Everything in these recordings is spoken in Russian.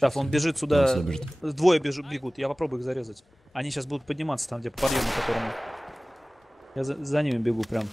Так, он бежит Он сюда. бежит. Двое бежу- бегут. Я попробую их зарезать. Они сейчас будут подниматься там, где по подъему которому. Я за, за ними бегу прям.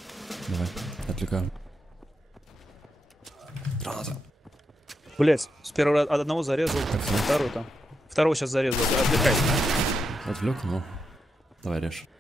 Давай, отвлекаем. Граната. Блять, с первого раза одного зарезал, второй там. Второго сейчас зарезал. Отвлекайся. Отвлек, ну. Давай режь.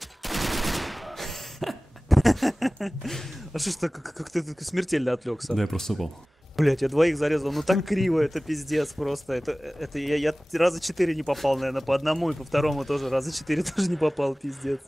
А что ж так, как, ты смертельно отвлекся? Да я просто упал. Блять, я двоих зарезал. Ну так криво, это пиздец просто. Это, это я, я раза четыре не попал, наверное, по одному и по второму тоже раза четыре тоже не попал, пиздец.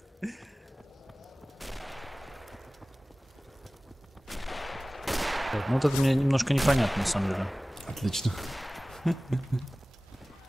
Так, ну вот это мне немножко непонятно, на самом деле. Отлично.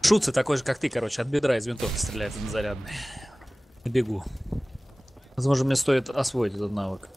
Шутцы такой же, как ты, короче, от бедра из винтовки стреляет на зарядный. Бегу. Возможно, мне стоит освоить этот навык.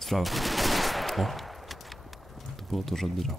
Справа. О. Это было тоже от бедра.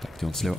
Так, где он слева?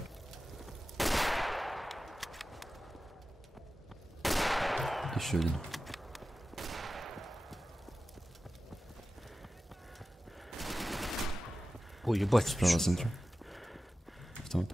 Еще один. Ой, ебать, Справа центра. Автомат.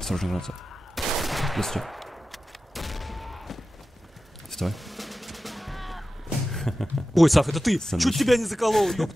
Осторожно, граната. Быстро. Стой. Ой, Сав, это ты! Сэндвич. Чуть тебя не заколол, ёб.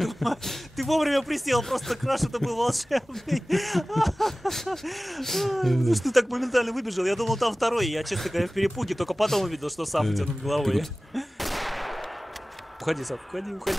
Ты вовремя присел, просто краш это был волшебный. Ну что ты так моментально выбежал? Я думал, там второй. Я, честно говоря, в перепуге, только потом увидел, что Сав у тебя над головой. Уходи, Сав, уходи, уходи.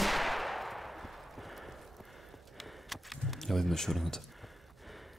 Я возьму еще гранату.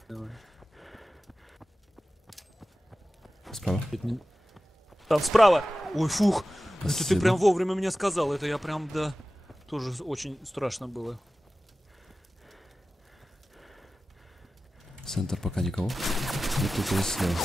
Давай. Справа. Там справа. Ой, фух. Это ты прям вовремя мне сказал. Это я прям, да, тоже очень страшно было. Центр пока никого. И тут есть слева.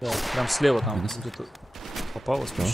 Да, прям слева там Минус. где-то попало. Справа.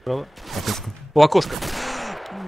Справа. Окошко. У окошка.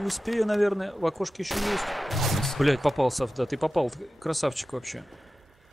Не успею, наверное. В окошке еще есть. Блять, попал, Сав, да, ты попал. Ты Красавчик вообще.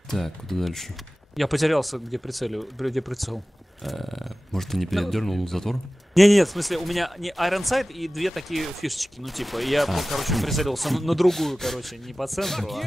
Так, куда дальше? Я потерялся, где прицелю, где прицел. Э, Может, ты не передернул затор? Не-не-не, в смысле, у меня не Iron Sight и две такие фишечки, ну типа, я, А. короче, прицелился на, на другую, короче, не по центру, а...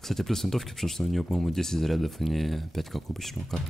Кстати, плюс винтовки, потому что у нее, по-моему, 10 зарядов, а не 5, как у обычного кара.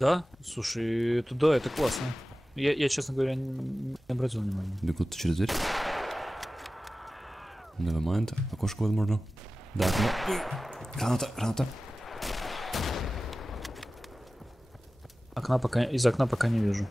Да? Слушай, это да, это классно. Я, я честно говоря, не, не обратил внимания. Бегут через дверь. Nevermind. Окошко, возможно. Да, окно. Граната, граната. Окна пока, из окна пока не вижу.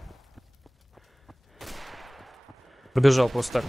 Пробежал просто так.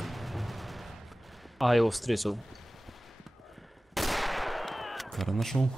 А, его встретил. Кара нашел.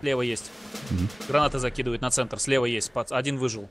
Слева есть. Мгм. Гранаты закидывают на центр. Слева есть. пац- Один выжил.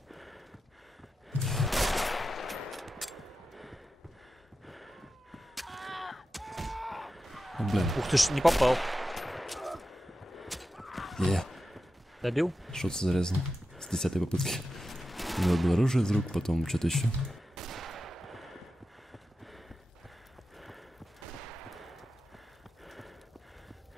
Блин. Ух ты ж, не попал. Е. Добил? Что-то зарезано. С десятой попытки. У него было оружие из рук, потом что-то еще.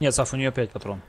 Нет, Саф, у нее 5 патрон.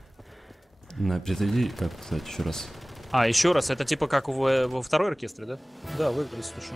На, перезайди, как сказать, еще раз. А, еще раз, это типа как во, во второй оркестре, да? Да, выиграли, слушай.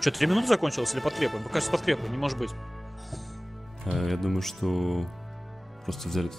Че, три минуты закончилось или подкрепы? Мне кажется, подкрепы, не может быть. Э, я думаю, что просто взяли эти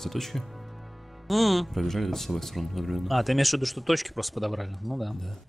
цветочки, пробежали с обоих сторон одновременно. А, ты имеешь в виду, что точки просто подобрали? Ну да. Да.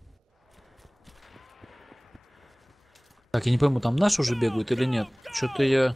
Так, я не пойму, там наши уже бегают или нет? Что-то я...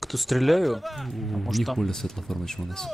Кто стреляю? У может, них там- более светлая форма, чем у нас.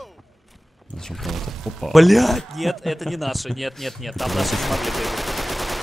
Опа. Блять! Нет, это не наши, нет, нет, нет, там наши не могли бегать.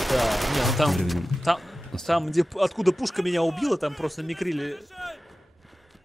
Да, не, ну там, Временем. там, там, где, откуда пушка меня убила, там просто микрили,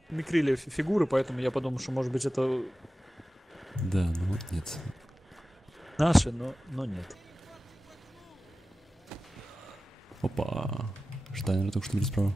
микрили фи- фигуры, поэтому я подумал, что может быть это Да, ну вот нет. наши, но, но нет. Опа. Штайнер только что бежит справа.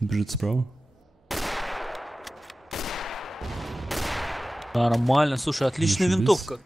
Бежит справа. Нормально, слушай, отличная Ничего винтовка.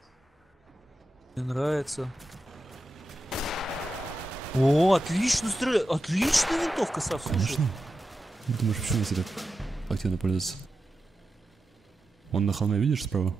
Мне нравится. О, отлично стреляет. Отличная винтовка, Сав, слушай. Конечно. Думаешь, почему если так активно пользуется? Он на холме, видишь, справа?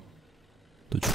Точку.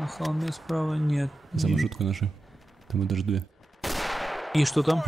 На холме справа нет. За маршруткой нашей. Там и даже две. И что там?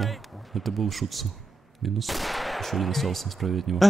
Это был Шутсу. Минус. Еще один остался справа от него.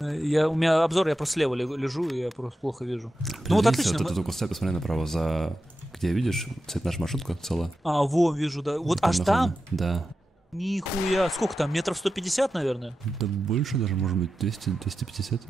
Э, Я, у меня обзор, я просто слева ле- лежу, и я просто плохо вижу. Ну вот отлично. Вот мы- эту кустай, посмотри направо, за... Где видишь? Цвет наша маршрутка целая. А, во, вижу, да. Вот аж там? Да. Нихуя. Сколько там? Метров 150, наверное? Да больше даже, может быть, 200, 250.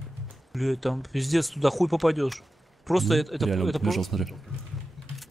Блядь, там пиздец, туда хуй попадешь. Просто Ну, это, это, реально, это лежал, про- смотри.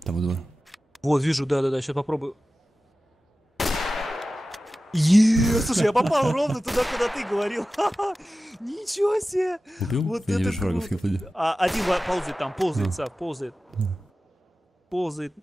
Там вот два. Вот, вижу, да-да-да, сейчас попробую. Е, слушай, я попал ровно туда, куда ты говорил. Ничего себе. Убил? Вот это врагов. А один ползает там, ползает, А. Сав, ползает. Ползает.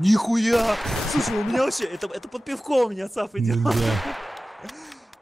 Нихуя! Слушай, у меня вообще, это, это под пивко у меня Сав идет. Ну Да.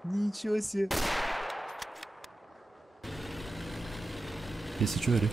Ничего себе. Если что, видимо,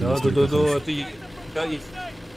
Да, да, да, да, это... я- Я,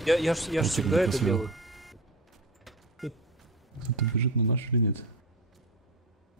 я, я, ж- я ж всегда это делаю. Кто-то бежит на наш или нет?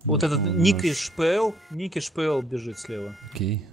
Вот Ну, этот наш. Ники Шпел, Ники Шпел бежит слева. Окей,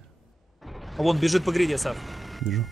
А вон бежит по гриде, Сав. вижу.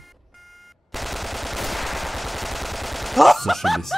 Зашибись.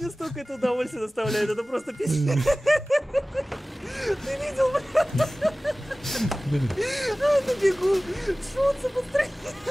Мне столько это удовольствие доставляет, это просто пиздец. Ты видел, блядь? А, на бегу. Шутся быстрее.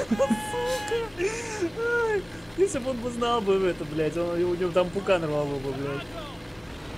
Сука. Ай, Если бы он бы знал бы это, блядь, он, у него там пукан рвал бы, блядь.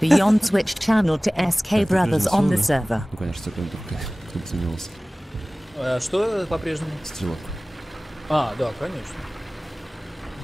Beyond Switch channel to SK Так, Brothers по-прежнему on the сила, server. Ну, конечно, только только кто бы сомневался. А что по-прежнему? Стрелок. А, да, конечно.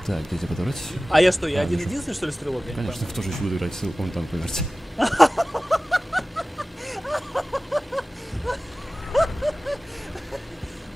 Так, где тебя подобрать? А я что, я А, один вижу. единственный, что ли, стрелок? Я не Конечно, кто же еще будет играть стрелком там по карте?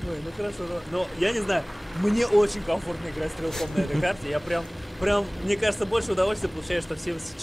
Ой, ну хорошо, но, но я не знаю, мне очень комфортно играть стрелком на этой карте. Я прям, прям, мне кажется, больше удовольствия получаешь,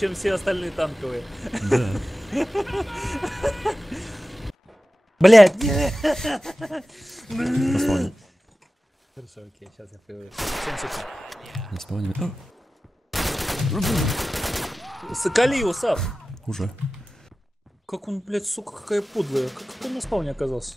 чем все остальные танковые. Да. Блять! Хорошо, окей, сейчас я появлюсь. 7 секунд. На спауне. Соколи его, Сав. Уже. Как он, блядь, сука, какая подлая. Как, как он на спауне оказался?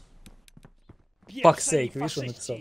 Fuck sake, видишь, он написал.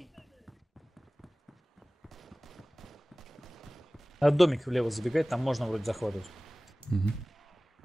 А домик влево забегать, там можно вроде захватывать. Мгм.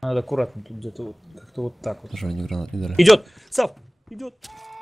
Надо аккуратно тут где-то вот, как-то вот так вот. Даже они гранат не дали. Идет! Сав! Идет!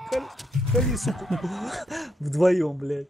Хали, хали, сука. Вдвоем, блядь.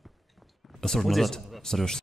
Осторожно, Вот назад. Сорвешься.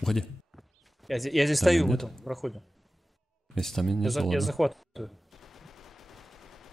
Уходи. Я, я здесь Там стою в этом проходе. Если там нет, Я, за- я захватываю.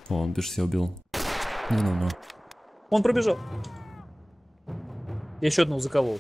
О, он пишет, себя убил. Ну, ну, ну. Он пробежал. Я еще одного заколол.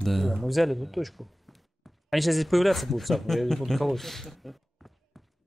О, Да. мы взяли тут точку. Они сейчас здесь появляться будут, но я здесь буду колоть.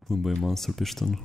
Выбой монстр пишет он.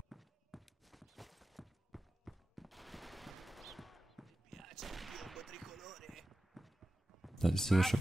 Да, здесь завершок.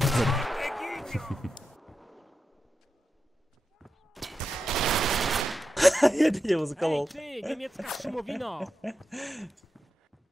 Я опять его заколол.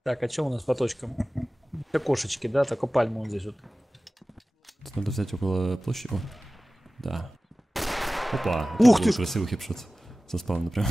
Так, а что у нас по точкам? Окошечки, да? Только пальму вот здесь вот. Тут надо взять около площади. О, да. Опа. Ух ты Красивый хипшот. Со спауна прям.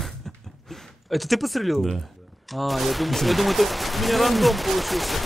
Это ты подстрелил? его? Да. А, я думаю, я думаю, это у меня рандом получился.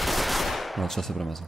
Вот, сейчас я промазал.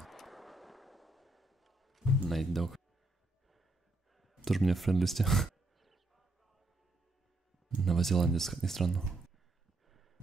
Найт Дог. Тоже меня в френд-листе. Новозеландец, как ни странно.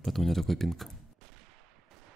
Поэтому у него такой пинг.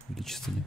Величественный.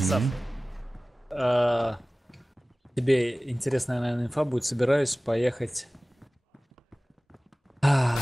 Сав, а, тебе интересная, наверное, инфа будет. Собираюсь поехать. А,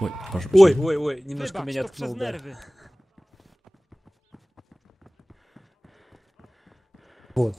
Ой, прошу Ой, ой, ой, немножко Wybacz, меня ткнул, да. Вот.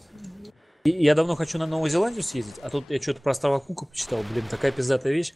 И я давно хочу на Новую Зеландию съездить, а тут я что-то про острова Кука почитал. Блин, такая пиздатая вещь.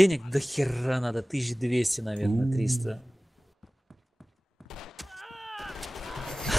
Денег до хера надо, 1200, наверное, У. 300.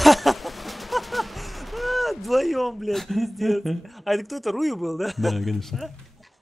Вдвоем, блядь, пиздец. А это кто это, Рую был, да? Да, конечно.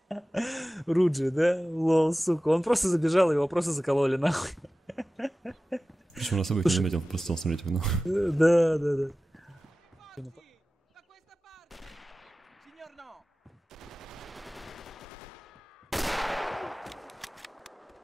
Руджи, да? Лол, сука. Он просто забежал, его просто закололи нахуй. Причем на собой не заметил, просто стал смотреть в окно. Э, Да, да, да.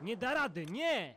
Nie da rady, nie!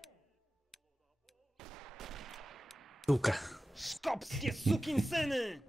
Сука. Szkopskie sukinsyny!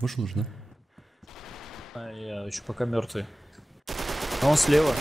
Вышел уже, да? А я еще пока мертвый. А он слева.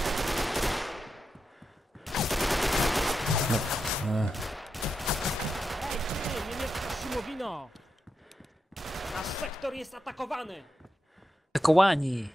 А, Ej, ty, niemiecka szumowino! Nasz sektor jest atakowany! Аквани.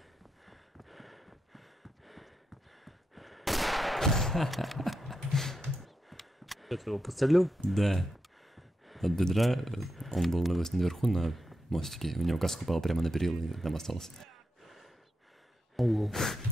Что ты его подстрелил? да. От бедра э, он был на- наверху на мостике. У него каска упала прямо на перила и там остался.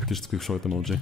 Пишет Show это MLG.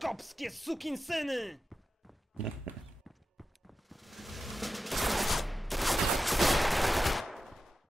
Kopskie sukinsyny!